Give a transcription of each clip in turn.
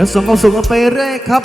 ดี๋ยวส่งความสุขไปเรื่อยครับ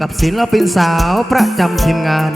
กับศิลปินสาวประจำทีมงาน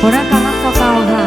คนรักกันรักเก่าๆค่ะ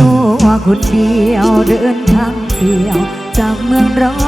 ตัวคนเดียวเดินทางเดียวจากเมืองร้อ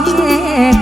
ย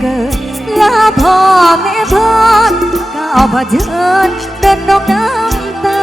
เกิด ลาพ่อแม่เพื่อนก้าวเผชิญเดินดงน้ำตา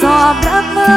สอบรักไม่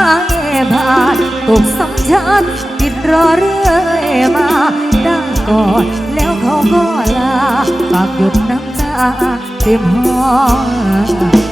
ผ่านตกสำชันติดรอเรื่อยมาดังก่อนแล้วเขาก็ลา ปากหยุดน้ำตาเต็มห้อง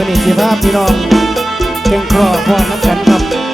มื่อนี้สิภาพพี่น้องเก่งครอพอน้ำกันครับ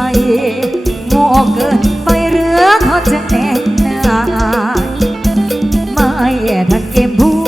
ไปโง่เกินไปเรือเขาจะแน่นหนาไม่ถ้าเกมผู้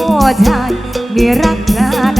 ชายมีรักนาด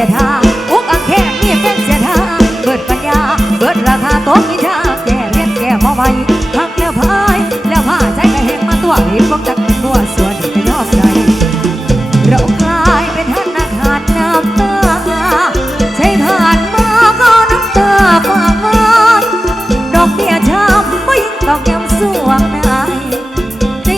สียทาอุกอัง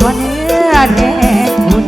ตัวเนื้อแดงคุณ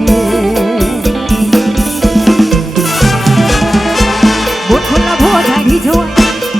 บุตรคุณละพ่อชายที่ช่วย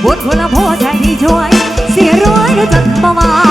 บุตรคุณละพ่อชายที่ช่วย เสียร้อยหรือจันประมา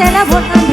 de la boca